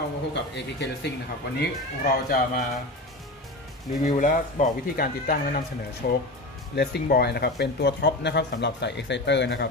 รามาพบกับ AKK Racing นะครับ วันนี้เราจะมารีวิวและบอกวิธีการติดตั้งและนำเสนอโชค Racing Boy นะครับ เป็นตัวท็อปนะครับสำหรับใส่ Exciter นะครับ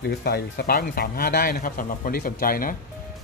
หรือใส่ Spark 135 ได้นะครับสำหรับคนที่สนใจนะ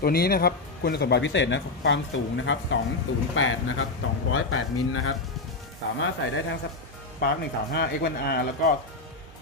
ตัวนี้นะครับ คุณสมบัติพิเศษนะความสูงนะครับ 208 นะครับ 208 มิลนะครับ สามารถใส่ได้ทั้ง Spark 135 X1R แล้วก็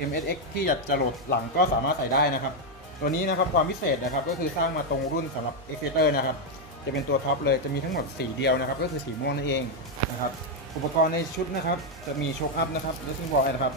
MSX ที่อยากจะโหลดหลังก็สามารถใส่ได้นะครับตัวนี้นะครับความพิเศษนะครับก็คือสร้างมาตรงรุ่นสำหรับ Exciter นะครับ จะเป็นตัวท็อปเลยจะมีทั้งหมดสีเดียวนะครับ ก็คือสีม่วงนั่นเองนะครับ อุปกรณ์ในชุดนะครับ จะมีโชคอัพนะครับ Racing Boy นะครับ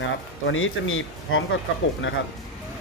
นะครับตัวนี้จะมีพร้อมกับกระปุกนะครับ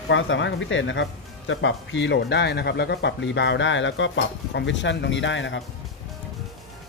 ความสามารถของพิเศษนะครับ จะปรับ preload ได้นะครับ แล้วก็ปรับ rebound ได้ แล้วก็ปรับ conversion ตรงนี้ได้นะครับ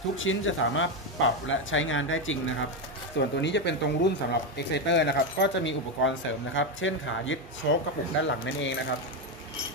ทุกชิ้นจะสามารถปรับและใช้งานได้จริงนะครับ ส่วนตัวนี้จะเป็นตรงรุ่นสำหรับ Exciter นะครับ ก็จะมีอุปกรณ์เสริมนะครับ เช่นขายึดโชคกระปุกด้านหลังนั่นเองนะครับ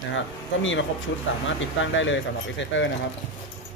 นะครับก็มีมาครบชุดสามารถติดตั้งได้เลยสำหรับ Exciter นะครับ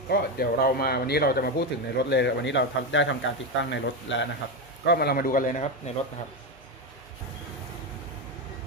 ก็เดี๋ยวเรามาวันนี้เราจะมาพูดถึงในรถเลย วันนี้เราทำได้ทำการติดตั้งในรถแล้วนะครับ ก็มาเรามาดูกันเลยนะครับในรถนะครับ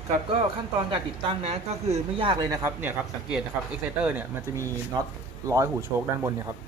ครับก็ขั้นตอนการติดตั้งนะก็คือไม่ยากเลยนะครับเนี่ยครับสังเกตนะครับ Exciter เนี่ยมันจะมีน็อตร้อยหูโชคด้านบนเนี่ยครับ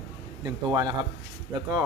หนึ่งตัวนะครับ แล้วก็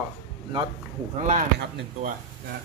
น็อตหูข้างล่างนะครับหนึ่งตัวนะ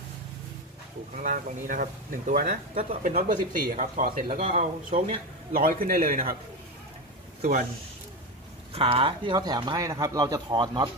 ฮะหูข้างล่างตรงนี้นะครับหนึ่งตัวนะ ก็เป็นน็อตเบอร์สิบสี่ครับถอดเสร็จแล้วก็เอาโชคเนี่ยร้อยขึ้นได้เลยนะครับ ส่วนขาที่เขาแถมมาให้นะครับ เราจะถอดน็อต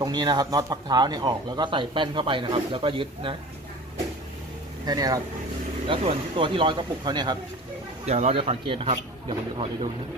ตรงนี้นะครับน็อตพักเท้าเนี่ยออกแล้วก็ใส่แป้นเข้าไปนะครับ แล้วก็ยึดนะแค่นี้ครับ แล้วส่วนตัวที่ร้อยกระปุกเขาเนี่ยครับ เดี๋ยวเราจะสังเกตนะครับ เดี๋ยวผมจะถอดให้ดูนะ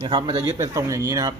นี่ครับ มันจะยึดเป็นทรงอย่างนี้นะครับ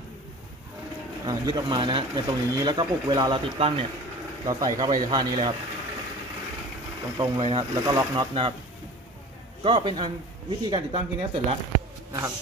อ่ายึดออกมานะฮะเป็นทรงอย่างนี้แล้วก็ปุกเวลาเราติดตั้งเนี่ย เราใส่เข้าไปท่านี้เลยครับ ตรงๆเลยนะครับ แล้วก็ล็อกน็อตนะครับ ก็เป็นอันวิธีการติดตั้งที่นี้เสร็จแล้วนะครับ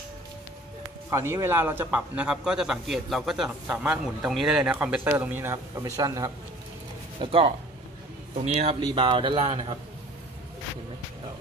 คราวนี้เวลาเราจะปรับนะครับ ก็จะสังเกตเราก็จะสามารถหมุนตรงนี้ได้เลยนะ compression ตรงนี้นะครับ compression นะครับ แล้วก็ตรงนี้นะครับ rebound ด้านล่างนะครับเห็นไหม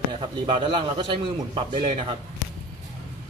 นี่ยครับ rebound ด้านล่างเราก็ใช้มือหมุนปรับได้เลยนะครับ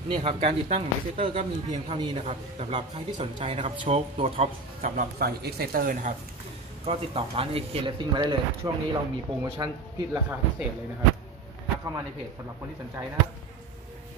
เนี่ยครับการติดตั้งของ Exciter ก็มีเพียงเท่านี้นะครับสำหรับใครที่สนใจนะครับโช้คตัวท็อปสำหรับใส่ Exciter นะครับ ก็ติดต่อร้าน AK Racing มาได้เลย ช่วงนี้เรามีโปรโมชั่นพิราคาพิเศษเลยนะครับทักเข้ามาในเพจสำหรับคนที่สนใจนะครับ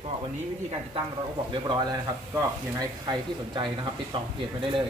ก็วันนี้วิธีการติดตั้งเราก็บอกเรียบร้อยแล้วนะครับ ก็ยังไงใครที่สนใจนะครับ ติดต่อเพจมาได้เลย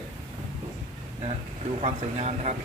นะดูความสวยงามนะครับ